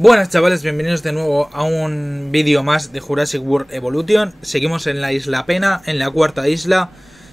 Buenas chavales, bienvenidos de nuevo a un vídeo más de Jurassic World Evolution. Seguimos en la isla Pena, en la cuarta isla.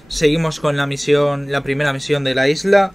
Seguimos con la misión, la primera misión de la isla.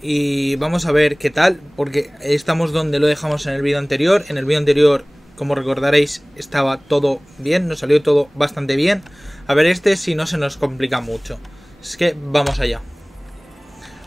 Y vamos a ver qué tal, porque estamos donde lo dejamos en el vídeo anterior. En el vídeo anterior, como recordaréis, estaba todo bien, nos salió todo bastante bien. A ver este si no se nos complica mucho. Es que vamos allá.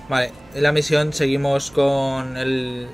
Vale, en la misión seguimos con el,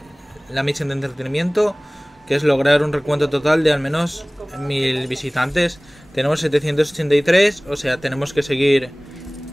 la misión de entretenimiento, que es lograr un recuento total de al menos mil visitantes. Tenemos 783, o sea, tenemos que seguir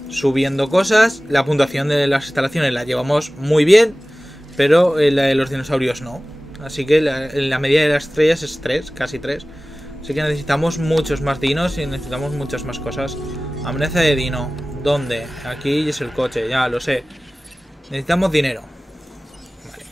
subiendo cosas. La puntuación de las instalaciones la llevamos muy bien, pero la de los dinosaurios no. Así que la, la medida de las estrellas es 3, casi 3. Así que necesitamos muchos más dinos y necesitamos muchas más cosas. Amenaza de dino. ¿Dónde? Aquí es el coche, ya lo sé. Necesitamos dinero.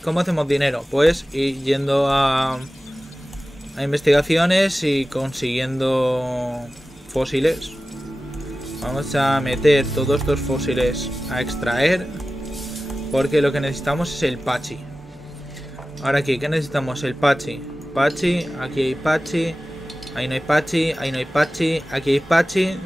¿Cómo hacemos dinero? Pues yendo a, a investigaciones y consiguiendo fósiles. Vamos a meter todos estos fósiles a extraer. Porque lo que necesitamos es el Pachi. Ahora aquí, ¿qué necesitamos? El Pachi. Pachi, aquí hay Pachi. Ahí no hay Pachi, ahí no hay Pachi, aquí hay Pachi.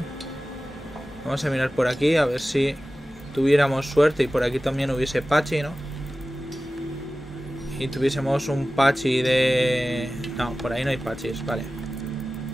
Vamos a mirar por aquí a ver si tuviéramos suerte y por aquí también hubiese Pachi, ¿no? Y tuviésemos un Pachi de... No, por ahí no hay Pachis, vale.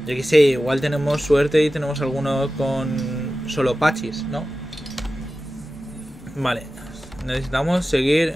Yo que sé, igual tenemos suerte y tenemos alguno con solo Pachis, ¿no? Vale, necesitamos seguir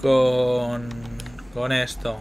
con, con esto.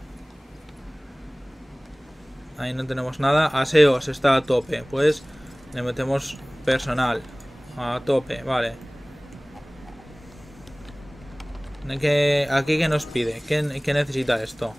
Ahí no tenemos nada. Aseos está a tope. Pues le metemos personal. A tope, vale. ¿Qué, ¿Aquí qué nos pide? ¿Qué, ¿Qué, necesita esto?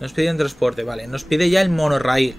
Nos pide un transporte, vale. Nos pide ya el monorail.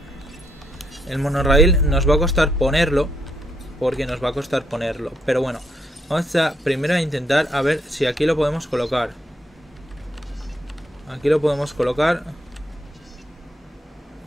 El monorail nos va a costar ponerlo. Porque nos va a costar ponerlo. Pero bueno, vamos a primero a intentar a ver si aquí lo podemos colocar. Aquí lo podemos colocar.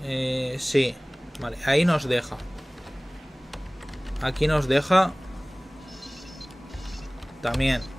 Eh, sí. Vale, ahí nos deja. Aquí nos deja. También.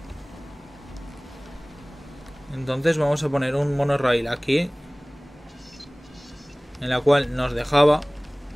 Entonces vamos a poner un monorail aquí. En la cual nos dejaba.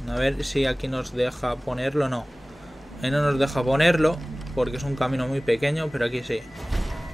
A ver si aquí nos deja ponerlo. No. Ahí no nos deja ponerlo. Porque es un camino muy pequeño. Pero aquí sí.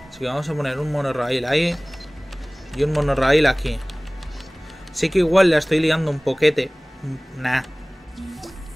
Así que vamos a poner un monorail ahí. Y un monorail aquí. Sí que igual le estoy liando un poquete. Nah.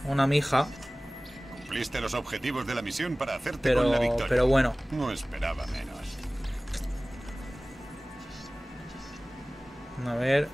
Una mija. Cumpliste los objetivos de la misión para hacerte pero, con la victoria. Pero bueno. No esperaba menos. A ver.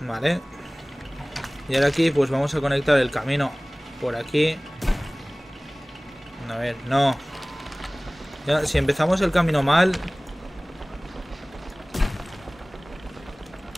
Vale. Y ahora aquí pues vamos a conectar el camino por aquí. A ver, no. Ya, si empezamos el camino mal...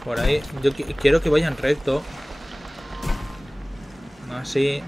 Por ahí. Yo quiero que vayan recto. Así.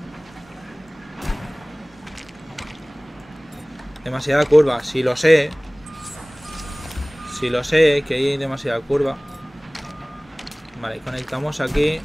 Demasiada curva. Si lo sé. Si lo sé, que hay demasiada curva. Vale, conectamos aquí.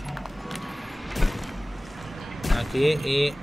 Aquí y...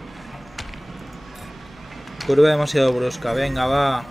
Curva demasiado brusca. Venga, va.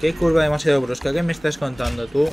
¿Qué curva demasiado brusca? ¿Qué me estás contando tú?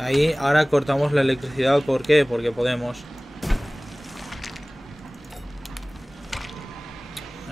Ahí, ahora cortamos la electricidad. ¿Por qué? Porque podemos.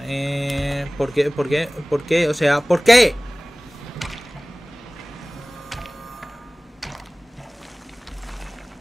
Eh, ¿Por qué? ¿Por qué? ¿Por qué? O sea, ¿por qué?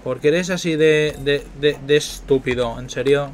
Porque eres así de, de, de, de estúpido, en serio.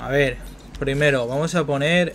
A ver, primero vamos a poner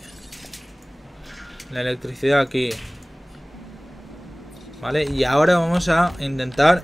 la electricidad aquí. ¿Vale? Y ahora vamos a intentar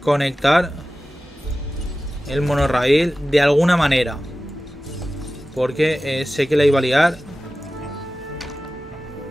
conectar el monorail de alguna manera. Porque eh, sé que la iba a liar.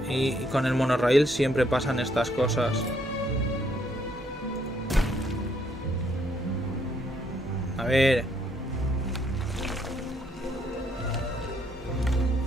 Y, con el monorail siempre pasan estas cosas. A ver.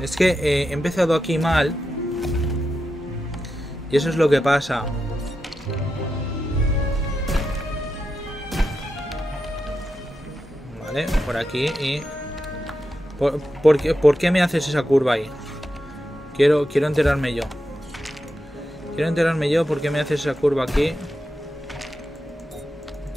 Es que eh, he empezado aquí mal. Y eso es lo que pasa. Vale, por aquí y... ¿Por, qué, ¿Por, qué, me haces esa curva ahí? Quiero, quiero enterarme yo. Quiero enterarme yo por qué me hace esa curva aquí.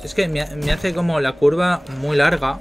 Es que me, me hace como la curva muy larga.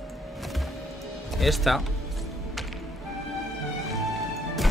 Esta.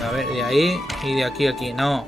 A ver, de ahí y de aquí a aquí. No.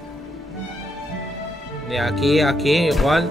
De aquí a aquí igual.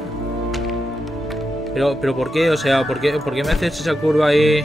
Pero, pero ¿por qué? O sea, ¿por qué, ¿por qué me haces esa curva ahí?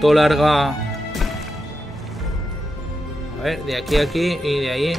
Todo larga. Ver, de aquí a aquí y de ahí.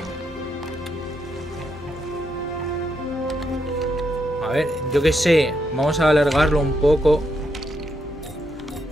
A ver, yo qué sé. Vamos a alargarlo un poco.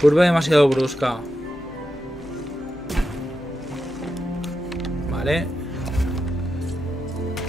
Curva demasiado brusca. Vale.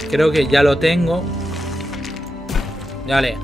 Creo que ya lo tengo. Vale.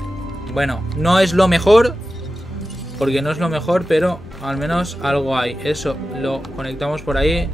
Bueno, no es lo mejor. Porque no es lo mejor, pero al menos algo hay. Eso lo conectamos por ahí.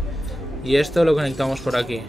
Y esto lo conectamos por aquí.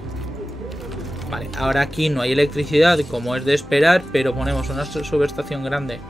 Vale, ahora aquí no hay electricidad como es de esperar, pero ponemos una subestación grande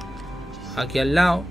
aquí al lado.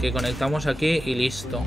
Que conectamos aquí y listo.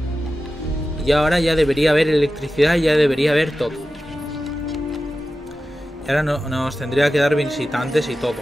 Y ahora ya debería haber electricidad, ya debería haber todo. Y ahora no, nos tendría que dar visitantes y todo.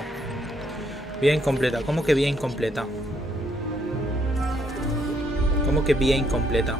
Bien completa. ¿Cómo que bien completa? ¿Cómo que bien completa?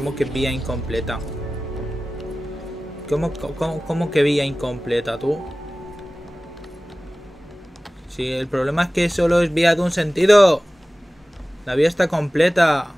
¿Cómo que vía incompleta? ¿Cómo, cómo, cómo que vía incompleta, tú? Si el problema es que solo es vía de un sentido. La vía está completa.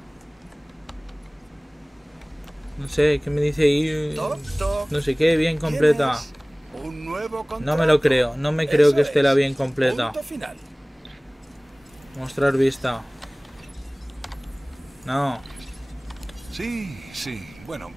No sé, ¿qué me dice ahí? No sé qué, bien completa. No me lo creo, no me creo que esté la bien completa. Mostrar vista. No. Sí, sí. Bueno,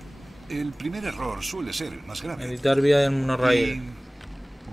el primer error suele ser el más grave. Editar vía del monorail.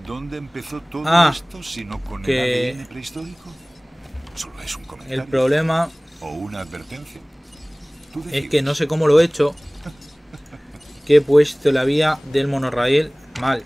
¿Dónde empezó todo Ah, esto si no con que- el ADN prehistórico? Solo es un comentario. El problema O una advertencia. Es que no sé cómo lo he hecho. Que he puesto la vía del monorail mal.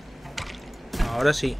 Ahora sí.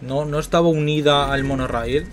No, no estaba unida al monorail.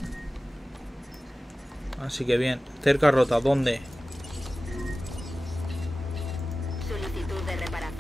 Así que bien. Cerca rota, ¿dónde?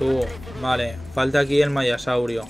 Tú, vale. Falta aquí el mayasaurio.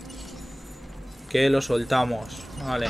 Que lo soltamos. Vale.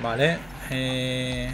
Vale. eh,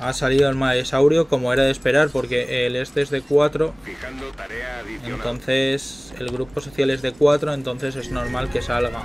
Ha salido el mayasaurio como era de esperar porque el este es de 4. Fijando tarea adicional. Entonces el grupo social es de 4. Entonces es normal que salga.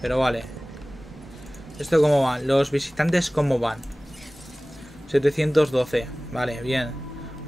Pero vale. ¿Esto cómo van? Los visitantes cómo van. 712. Vale, bien.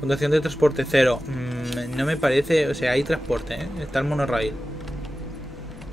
Fundación de transporte cero. Mm, no me parece... O sea, hay transporte, ¿eh? Está el monorail.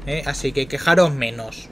¿Eh? Así que quejaros menos.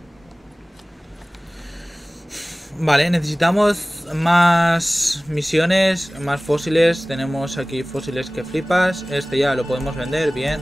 Vale, necesitamos más misiones, más fósiles. Tenemos aquí fósiles que flipas. Este ya lo podemos vender, bien.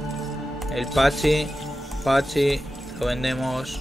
El Pachi, Pachi, lo vendemos,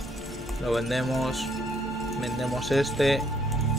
lo vendemos. Vendemos este,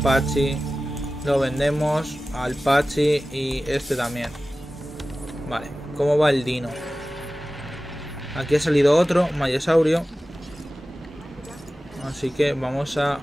Pachi, lo vendemos al Pachi y este también. Vale, ¿cómo va el Dino? Aquí ha salido otro, Mayesaurio. Así que vamos a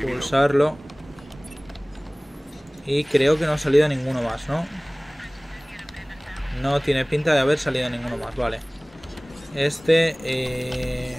pulsarlo. Y creo que no ha salido ninguno más, ¿no? No tiene pinta de haber salido ninguno más, vale. Este eh,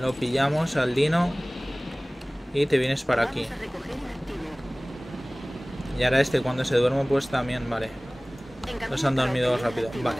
lo pillamos al Dino. Y te vienes para aquí. Y ahora este cuando se duerme pues también, vale. Nos han dormido rápido, vale.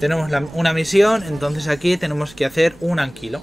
Tenemos la- una misión, entonces aquí tenemos que hacer un anquilo.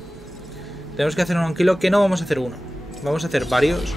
Tenemos que hacer un anquilo que no vamos a hacer uno. Vamos a hacer varios.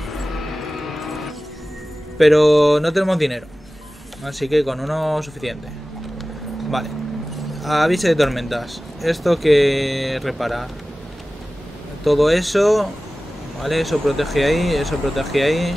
Pero no tenemos dinero. Así que con uno suficiente. Vale. Aviso de tormentas. Esto que reparar. Todo eso. Vale, eso protege ahí, eso protege ahí.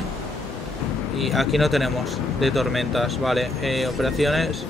Y aquí no tenemos de tormentas, vale. Eh, operaciones.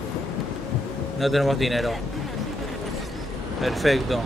No tenemos dinero. Perfecto.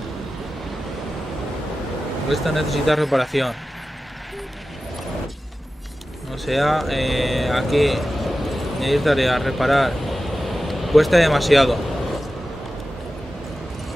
Esto necesita reparación. O sea, eh, aquí añadir tarea, reparar. Cuesta demasiado.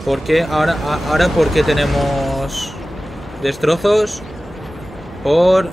¿Por qué? Ahora, ahora porque tenemos destrozos por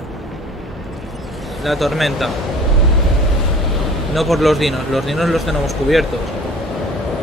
la tormenta. No por los dinos, los dinos los tenemos cubiertos.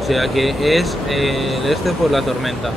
O sea que es eh, el este por la tormenta.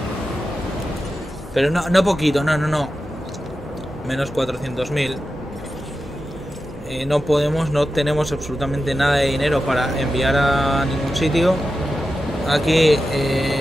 Pero no, no poquito, no, no, no. Menos 400.000. Eh, no podemos, no tenemos absolutamente nada de dinero para enviar a ningún sitio. Aquí eh,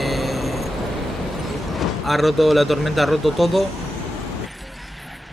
ha roto la tormenta, ha roto todo.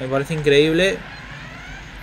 Me parece increíble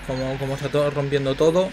como, como está todo rompiendo todo.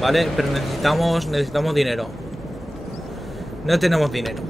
Vale, pero necesitamos necesitamos dinero. No tenemos dinero.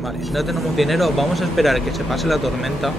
Vale, no tenemos dinero. Vamos a esperar a que se pase la tormenta.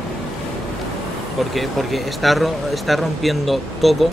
Porque, porque está, está rompiendo todo.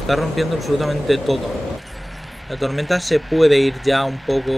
Está rompiendo absolutamente todo. La tormenta se puede ir ya un poco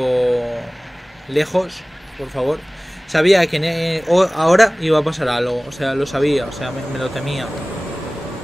lejos, por favor. Sabía que ahora iba a pasar algo, o sea, lo sabía, o sea, me, me lo temía.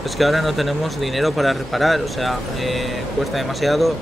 Es que ahora no tenemos dinero para reparar, o sea, eh, cuesta demasiado.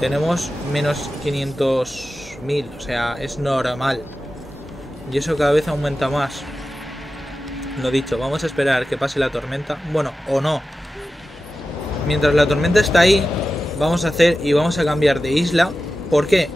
Tenemos menos 500.000, o sea, es normal. Y eso cada vez aumenta más. Lo dicho, vamos a esperar que pase la tormenta. Bueno, o no. Mientras la tormenta está ahí, vamos a hacer y vamos a cambiar de isla. ¿Por qué?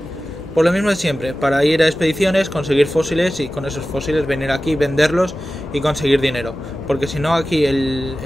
Por lo mismo de siempre, para ir a expediciones, conseguir fósiles y con esos fósiles venir aquí, venderlos y conseguir dinero. Porque si no aquí el,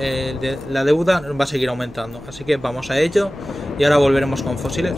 la deuda va a seguir aumentando. Así que vamos a ello y ahora volveremos con fósiles.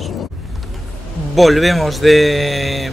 Volvemos de,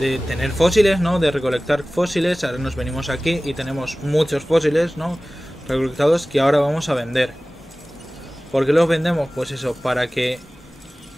de tener fósiles, ¿no? De recolectar fósiles. Ahora nos venimos aquí y tenemos muchos fósiles, ¿no? Recolectados que ahora vamos a vender. ¿Por qué los vendemos? Pues eso, para que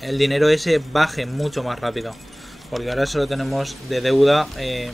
el dinero ese baje mucho más rápido. Porque ahora solo tenemos de deuda eh,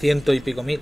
ciento y pico mil.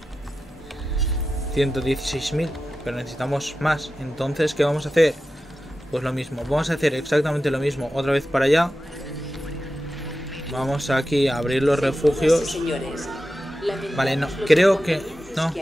116 mil. Pero necesitamos más. Entonces, ¿qué vamos a hacer? Pues lo mismo. Vamos a hacer exactamente lo mismo. Otra vez para allá. Vamos aquí a abrir los refugios. Vale, no, creo que- no.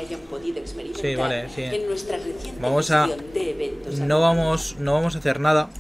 Sí, vale, sí. Vamos a- no vamos no vamos a hacer nada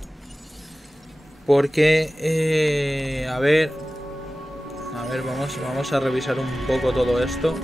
porque, eh, a ver... A ver, vamos, vamos a revisar un poco todo esto.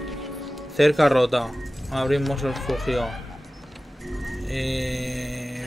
Cerca rota. Abrimos el fugio. Eh,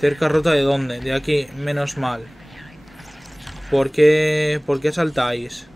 cerca rota de dónde? De aquí, menos mal. ¿Por qué, por qué saltáis?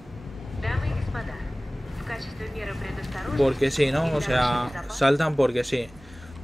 Porque sí, ¿no? O sea, saltan porque sí.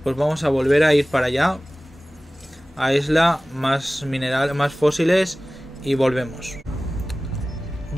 Pues vamos a volver a ir para allá a isla, más mineral, más fósiles y volvemos.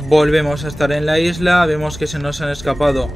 Volvemos a estar en la isla. Vemos que se nos han escapado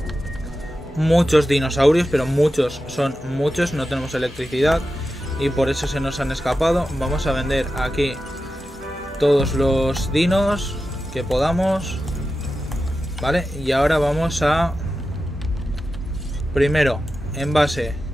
muchos dinosaurios, pero muchos, son muchos. No tenemos electricidad y por eso se nos han escapado. Vamos a vender aquí todos los dinos que podamos. Vale, y ahora vamos a Primero, envase.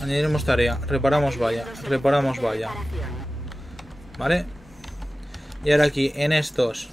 Añadiremos tarea. Reparamos valla. Reparamos valla. ¿Vale? Y ahora aquí, en estos.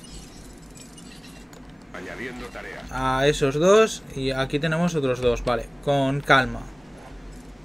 A esos dos. Y aquí tenemos otros dos. Vale. Con calma.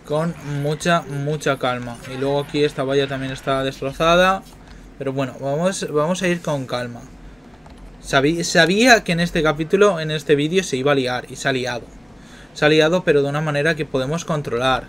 Con mucha, mucha calma. Y luego aquí esta valla también está destrozada. Pero bueno, vamos, vamos a ir con calma. Sabí- sabía que en este capítulo, en este vídeo, se iba a liar. Y se ha liado. Se ha liado, pero de una manera que podemos controlar.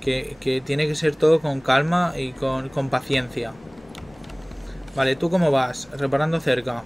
Que, tiene que ser todo con calma y con, con paciencia. Vale, ¿tú cómo vas? Reparando cerca.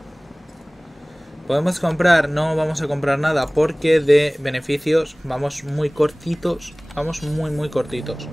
¿Podemos comprar? No vamos a comprar nada porque de beneficios vamos muy cortitos. Vamos muy, muy cortitos.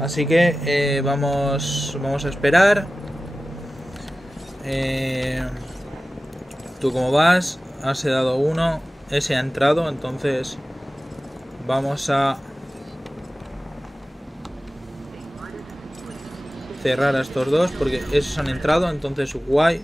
Así que eh, vamos, vamos a esperar. Eh, ¿Tú cómo vas? Has dado uno. Ese ha entrado, entonces vamos a cerrar a estos dos porque esos han entrado, entonces guay.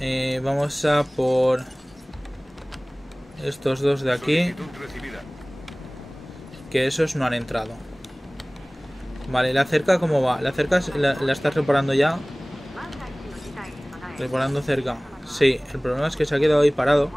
Eh, vamos a por estos dos de aquí. Que esos no han entrado. Vale, la cerca cómo va? La cerca la, la estás reparando ya. Reparando cerca. Sí, el problema es que se ha quedado ahí parado.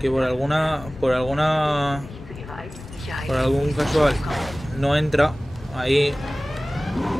Que por alguna por alguna por algún casual no entra, ahí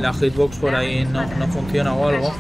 la hitbox por ahí no, no funciona o algo,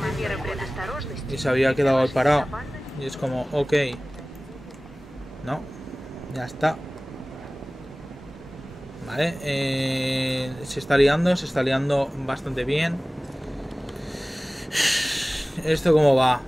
y se había quedado ahí parado, y es como, ok, no, ya está. Vale, eh, se está liando, se está liando bastante bien. ¿Esto cómo va?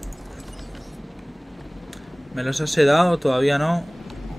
¿Me los has sedado? Todavía no.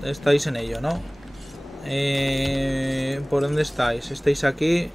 Estáis en ello, ¿no? Eh, ¿Por dónde estáis? ¿Estáis aquí?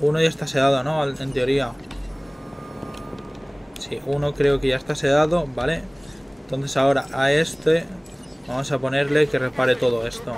Uno ya está sedado, ¿no? En teoría. Sí, uno creo que ya está sedado, ¿vale? Entonces ahora a este vamos a ponerle que repare todo esto.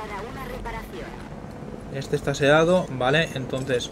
Este está sedado, ¿vale? Entonces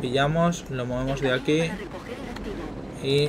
pillamos, lo movemos de aquí y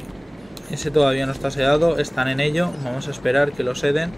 ese todavía no está sedado, están en ello, vamos a esperar que lo seden.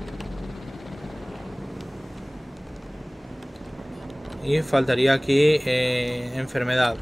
Y faltaría aquí eh, enfermedad.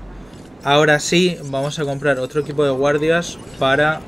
Ahora sí, vamos a comprar otro equipo de guardias para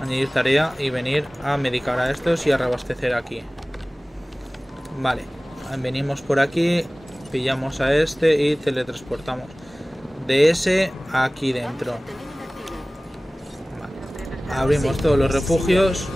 añadir tarea y venir a medicar a estos y a reabastecer aquí. Vale, venimos por aquí, pillamos a este y teletransportamos de ese aquí dentro. Vale. Abrimos todos los refugios.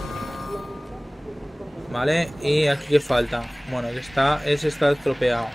Vale, y aquí que falta. Bueno, que está, ese está estropeado.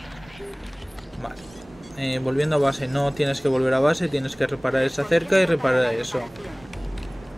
Eh, volviendo a base, no tienes que volver a base, tienes que reparar esa cerca y reparar eso.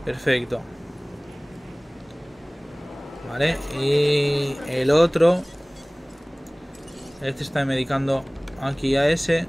Perfecto. Vale, y el otro. Este está medicando aquí a ese.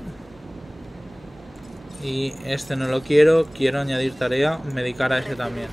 Y este no lo quiero, quiero añadir tarea, medicar a ese también.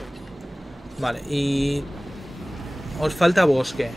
Vale, y os falta bosque.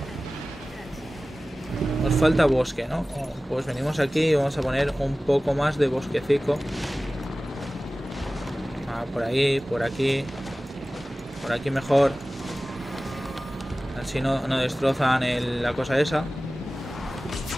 Os falta bosque, ¿no? Pues venimos aquí y vamos a poner un poco más de bosquecico. Ah, por ahí, por aquí. Por aquí mejor. Así no, no destrozan la cosa esa.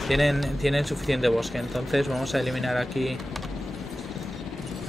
Tienen, tienen suficiente bosque, entonces vamos a eliminar aquí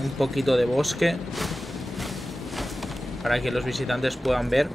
un poquito de bosque. Para que los visitantes puedan ver.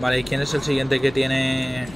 Vale, ¿y quién es el siguiente que tiene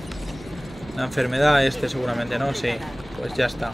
la enfermedad? Este seguramente, ¿no? Sí, pues ya está.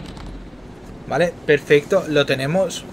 Vale, perfecto, lo tenemos.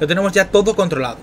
Lo tenemos ya todo controlado.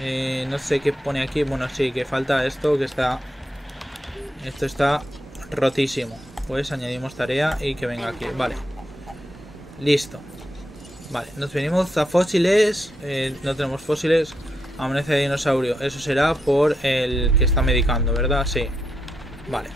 Eh, no sé qué pone aquí. Bueno, sí, que falta esto, que está... Esto está rotísimo. Pues añadimos tarea y que venga aquí. Vale. Listo. Vale, nos venimos a fósiles. eh, no tenemos fósiles. Amanece de dinosaurio. Eso será por el que está medicando, ¿verdad? Sí. Vale.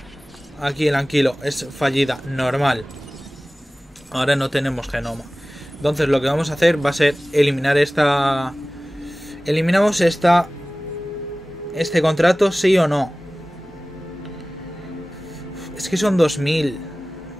Aquí el anquilo es fallida, normal. Ahora no tenemos genoma. Entonces lo que vamos a hacer va a ser eliminar esta... Eliminamos esta... Este contrato, sí o no. Es que son 2000.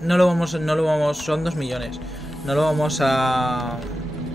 No lo vamos, no lo vamos, son 2 millones. No lo vamos a,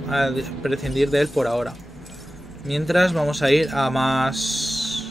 a prescindir de él por ahora. Mientras vamos a ir a más...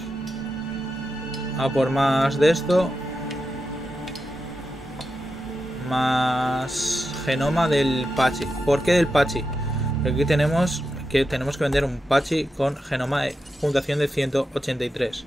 A por más de esto. Genoma del Pachi. ¿Por qué del Pachi? Porque aquí tenemos que tenemos que vender un Pachi con genoma de puntuación de 183.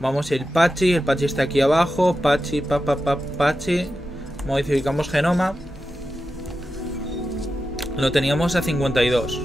Vamos el Pachi, el Pachi está aquí abajo, Pachi, pa, pa, pa, Pachi. Modificamos genoma. Lo teníamos a 52.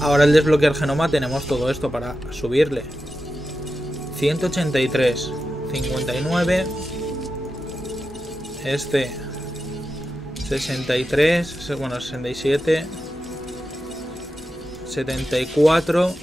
Ahora al desbloquear genoma tenemos todo esto para subirle. 183, 59. Este 63, bueno, 67. 74.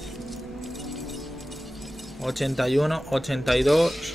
81, 82.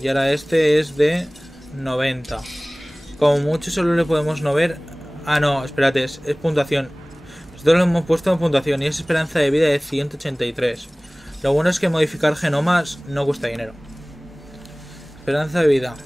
Y ahora este es de 90. Como mucho solo le podemos no ver. Ah, no, espérate, es, es puntuación. Nosotros lo hemos puesto en puntuación y es esperanza de vida de 183. Lo bueno es que modificar genomas no cuesta dinero. Esperanza de vida.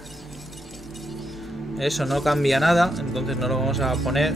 Eso no cambia nada, entonces no lo vamos a poner.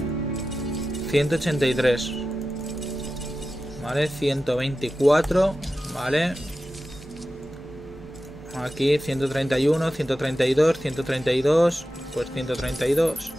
183. Vale, 124. Vale. Aquí 131, 132, 132. Pues 132.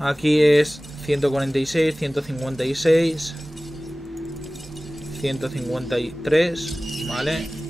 Aquí es 146, 156. 153. Vale.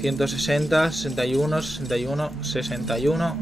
160, 61, 61, 61.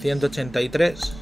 183.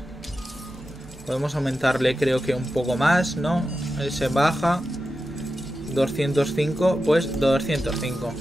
Podemos aumentarle creo que un poco más, ¿no? Él se baja. 205, pues 205.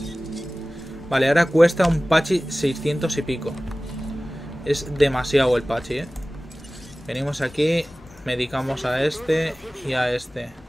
Vale, ahora cuesta un Pachi 600 y pico. Es demasiado el Pachi, ¿eh? Venimos aquí, medicamos a este y a este.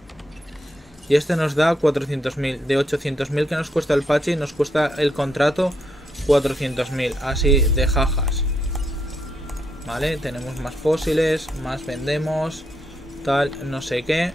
Y este nos da 400.000. De 800.000 que nos cuesta el Pachi, nos cuesta el contrato 400.000. Así de jajas. Vale, tenemos más fósiles, más vendemos, tal, no sé qué.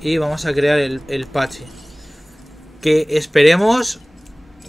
Y vamos a crear el, el Pachi. Que esperemos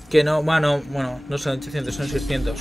que no... Bueno, bueno, no son 800, son 600.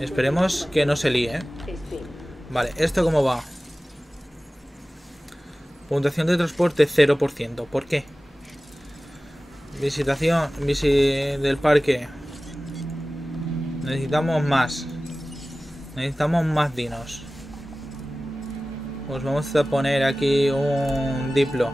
Esperemos que no se líe, ¿eh? Vale, ¿esto cómo va? Puntuación de transporte 0%. ¿Por qué? Visitación visi del parque. Necesitamos más. Necesitamos más dinos. Pues vamos a poner aquí un diplo.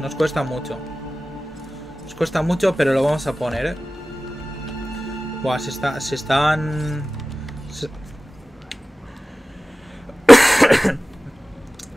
Nos cuesta mucho. Nos cuesta mucho, pero lo vamos a poner, ¿eh? Buah, se, está, se están... Se...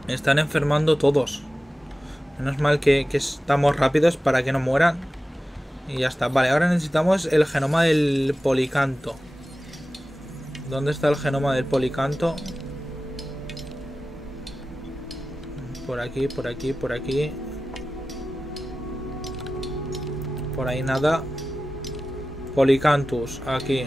están enfermando todos. Menos mal que, que estamos rápidos para que no mueran. Y ya está. Vale, ahora necesitamos el genoma del policanto. ¿Dónde está el genoma del policanto? Por aquí, por aquí, por aquí. Por ahí nada. Policantus, aquí.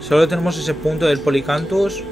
Solo tenemos ese punto del Policantus.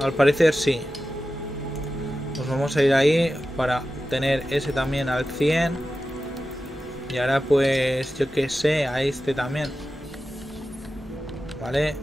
Al parecer sí. Nos vamos a ir ahí para tener ese también al 100. Y ahora pues yo que sé, a este también. Vale.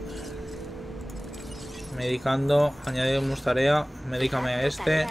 Medicando, añadimos tarea. Medícame a este.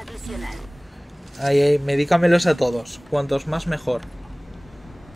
Ahí, ahí, medícamelos a todos. Cuantos más mejor.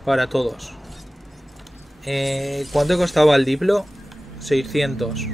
Para todos. Eh, ¿Cuánto costaba el diplo? 600.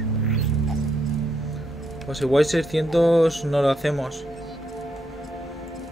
Pues igual 600 no lo hacemos.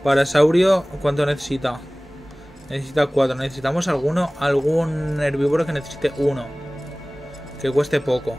Para Saurio, ¿cuánto necesita? Necesita 4. Necesitamos alguno, algún herbívoro que necesite uno. Que cueste poco.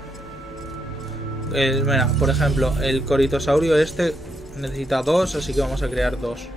El, mira, por ejemplo, el coritosaurio este necesita dos, así que vamos a crear dos.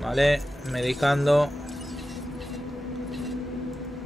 Vale, medicando.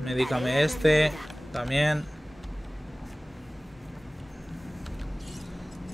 Medícame este también.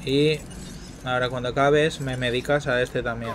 Y ahora cuando acabes me medicas a este también.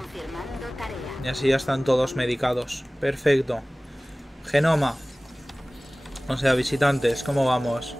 Y así ya están todos medicados. Perfecto. Genoma. O sea, visitantes, ¿cómo vamos?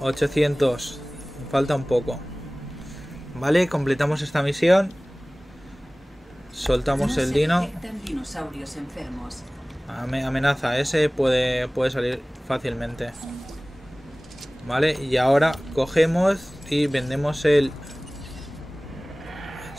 800. Falta un poco. Vale, completamos esta misión. Soltamos No el dino. amenaza, ese puede, puede salir fácilmente. Vale, y ahora cogemos y vendemos el...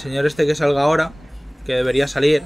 señor este que salga ahora, que debería salir.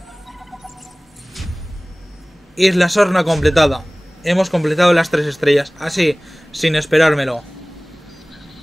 Isla Sorna completada. Hemos completado las tres estrellas, así, sin esperármelo.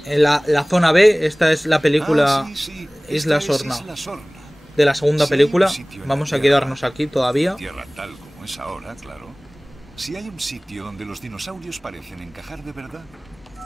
En la, la zona B, esta es la película Ah, sí, sí, Isla Sorna. Isla Sorna. de la segunda película. Vamos a Tierra. quedarnos aquí todavía. Tierra tal como es ahora, claro. Si hay un sitio donde los dinosaurios parecen encajar de verdad.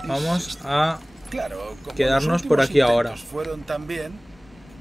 Vamos este. a Claro, como Quedarnos por aquí ahora. Fueron tan bien,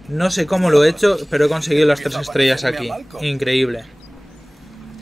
No sé cómo lo he hecho, pero he conseguido las tres estrellas aquí. Increíble.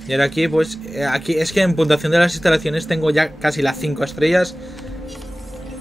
Y ahora aquí, pues, eh, aquí es que en puntuación de las instalaciones tengo ya casi las cinco estrellas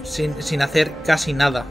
sin, sin hacer casi nada.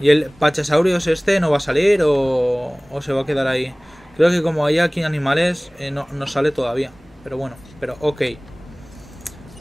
¿Y el Pachasaurios este no va a salir o, se va a quedar ahí? Creo que como hay aquí animales, eh, no, no sale todavía. Pero bueno, pero ok.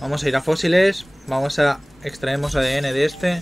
Vamos a ir a fósiles. Vamos a extraemos ADN de este.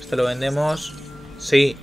Este lo vendemos. Sí.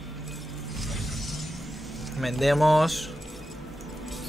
Vendemos.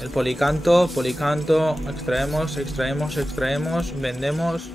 El policanto, policanto. Extraemos, extraemos, extraemos. Vendemos.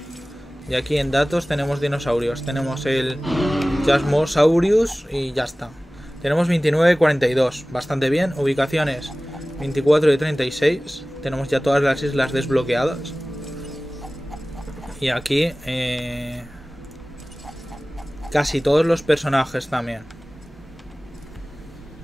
Y aquí en datos tenemos dinosaurios. Tenemos el Jasmosaurus y ya está. Tenemos 29 42. Bastante bien. Ubicaciones 24 y 36. Tenemos ya todas las islas desbloqueadas. Y aquí eh, casi todos los personajes también.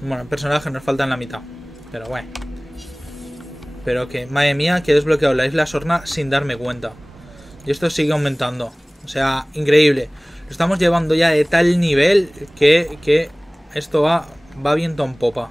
Bueno, personajes nos faltan la mitad. Pero bueno. Pero que, madre mía, que he desbloqueado la isla Sorna sin darme cuenta. Y esto sigue aumentando. O sea, increíble. Lo estamos llevando ya de tal nivel que, que esto va, va viento en popa.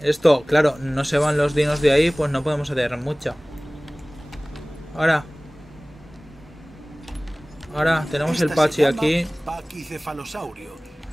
Esto, claro, no se van los dinos de ahí, pues no podemos hacer mucho. Ahora. Ahora tenemos el Pachi aquí.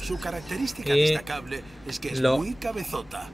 Su característica Y destacable es que es lo- muy cabezota.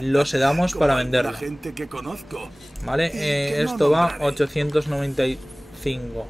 Lo sedamos para venderlo. gente que conozco. Vale, eh, esto va nombraré. 895.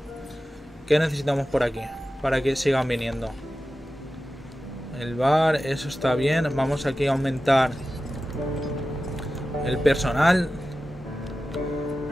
¿Qué necesitamos por aquí? Para que sigan viniendo. El bar, eso está bien. Vamos aquí a aumentar el personal.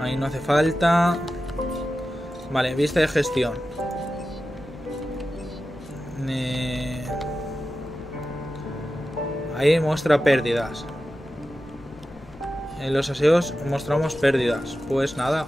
Ahí no hace falta. Vale, vista de gestión. Ahí muestra pérdidas. En los aseos mostramos pérdidas. Pues nada.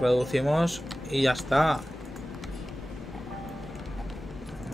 Reducimos y ya está.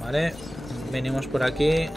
Vale. Venimos por aquí.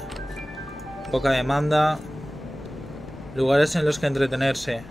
Poca demanda. Lugares en los que entretenerse.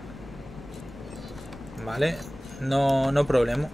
Vale. No, no problema.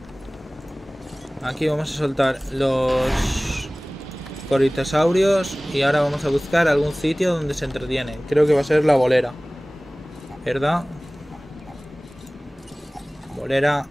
Aquí vamos a soltar los coritosaurios. Y ahora vamos a buscar algún sitio donde se entretienen. Creo que va a ser la bolera. ¿Verdad? Bolera.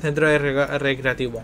Centro de recreativo.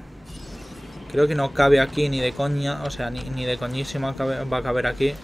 Creo que no cabe aquí ni de coña. O sea, ni, ni de coñísima va a caber aquí.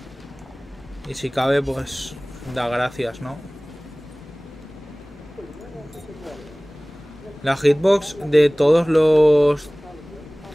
Y si cabe, pues da gracias, ¿no? La hitbox de todos los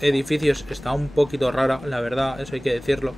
edificios está un poquito rara, la verdad, eso hay que decirlo.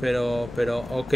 Pero, pero, ok.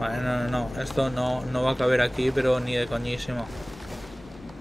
Vale, no, no, no, esto no, no va a caber aquí, pero ni de coñísimo.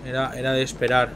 Era, era de esperar.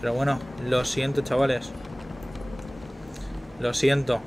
Pero bueno, lo siento, chavales. Lo siento.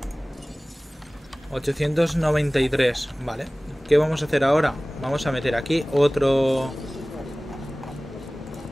893, vale. ¿Qué vamos a hacer ahora? Vamos a meter aquí otro...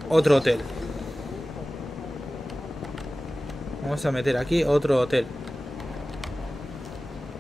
Otro hotel. Vamos a meter aquí otro hotel.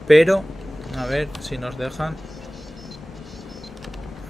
Pero, a ver si nos dejan.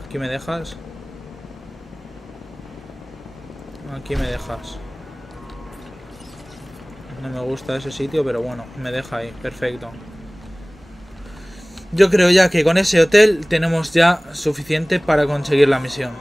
Aquí me dejas. Aquí me dejas. No me gusta ese sitio, pero bueno, me deja ahí. Perfecto. Yo creo ya que con ese hotel tenemos ya suficiente para conseguir la misión.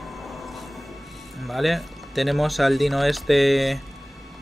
Vale. Tenemos al dino este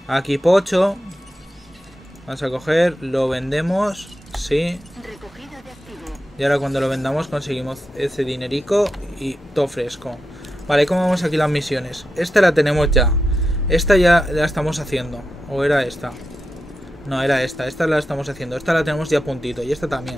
aquí pocho. Vamos a coger, lo vendemos. Sí. Y ahora cuando lo vendamos conseguimos ese dinerico y todo fresco. Vale, ¿cómo vamos aquí las misiones? Esta la tenemos ya. Esta ya la estamos haciendo. ¿O era esta? No, era esta. Esta la estamos haciendo. Esta la tenemos ya a puntito. Y esta también.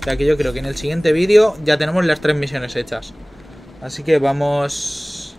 O sea que yo creo que en el siguiente vídeo ya tenemos las tres misiones hechas. Así que vamos...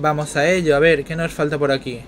Vamos a ello. A ver, ¿qué nos falta por aquí?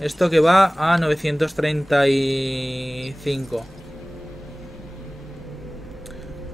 Esto que va a 935.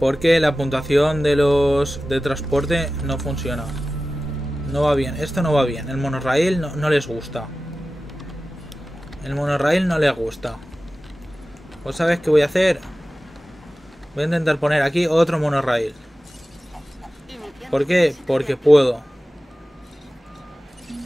Porque la puntuación de los de transporte no funciona. No va bien. Esto no va bien. El monorail no, no les gusta. El monorail no les gusta. Pues sabes qué voy a hacer. Voy a intentar poner aquí otro monorail. ¿Por qué? Porque puedo.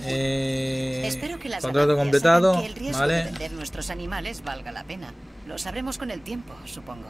Eh, Espero que las contrato completado. hagan que el riesgo de Vale. vender nuestros animales valga la pena. Lo sabremos con el tiempo, supongo.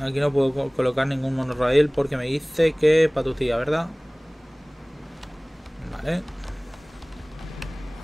Aquí no puedo co- colocar ningún monorail porque me dice que patutía, ¿verdad? Vale.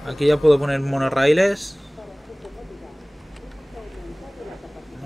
Aquí ya puedo poner monorrailes.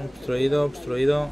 Obstruido, obstruido.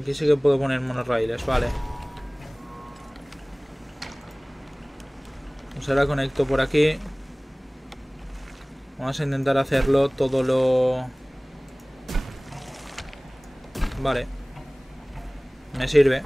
Aquí sí que puedo poner monorrailes, vale. Ahora conecto por aquí. Vamos a intentar hacerlo todo lo... Vale. Me sirve.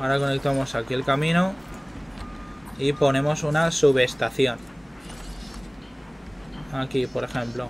Ahora conectamos aquí el camino. Y ponemos una subestación. Aquí, por ejemplo.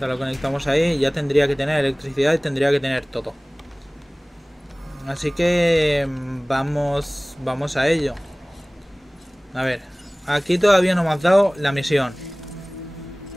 Ya lo conectamos ahí. Ya tendría que tener electricidad y tendría que tener todo. Así que mm, vamos, vamos a ello. A ver, aquí todavía no me has dado la misión.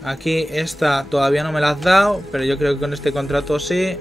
Aquí esta todavía no me la has dado, pero yo creo que con este contrato sí.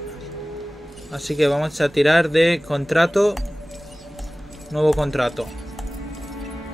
Así que vamos a tirar de contrato. Nuevo contrato.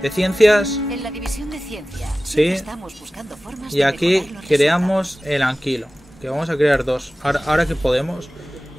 De ciencias. En la división de ciencia, Sí. estamos buscando formas Y aquí creamos el anquilo. Que vamos a crear dos. Ahora, ahora que podemos.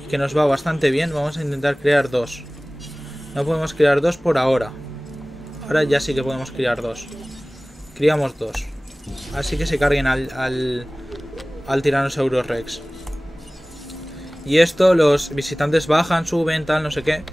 Y que nos va bastante bien. Vamos a intentar crear dos. No podemos criar dos por ahora. Ahora ya sí que podemos criar dos. Criamos dos. Así que se carguen al, al, al Rex. Y esto, los visitantes bajan, suben, tal, no sé qué.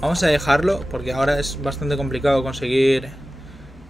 Vamos a dejarlo, porque ahora es bastante complicado conseguir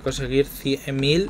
conseguir 100.000.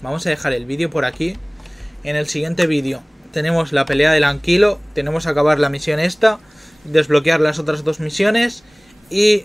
Vamos a dejar el vídeo por aquí. En el siguiente vídeo tenemos la pelea del anquilo. Tenemos que acabar la misión esta. Desbloquear las otras dos misiones. Y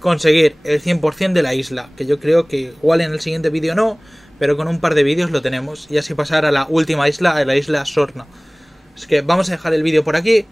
conseguir el 100% de la isla. Que yo creo que igual en el siguiente vídeo no. Pero con un par de vídeos lo tenemos. Y así pasar a la última isla, a la isla Sorna. Es que vamos a dejar el vídeo por aquí.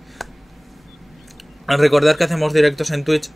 Recordar que hacemos directos en Twitch.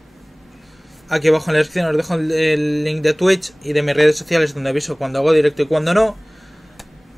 Aquí abajo en la descripción os dejo el, link de Twitch y de mis redes sociales donde aviso cuando hago directo y cuando no.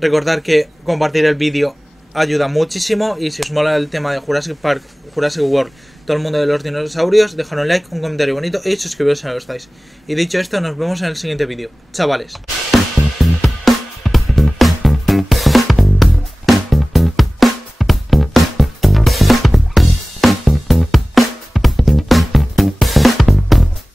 Recordar que compartir el vídeo ayuda muchísimo y si os mola el tema de Jurassic Park, Jurassic World, todo el mundo de los dinosaurios, dejar un like, un comentario bonito y suscribiros si no lo estáis. Y dicho esto, nos vemos en el siguiente vídeo. Chavales.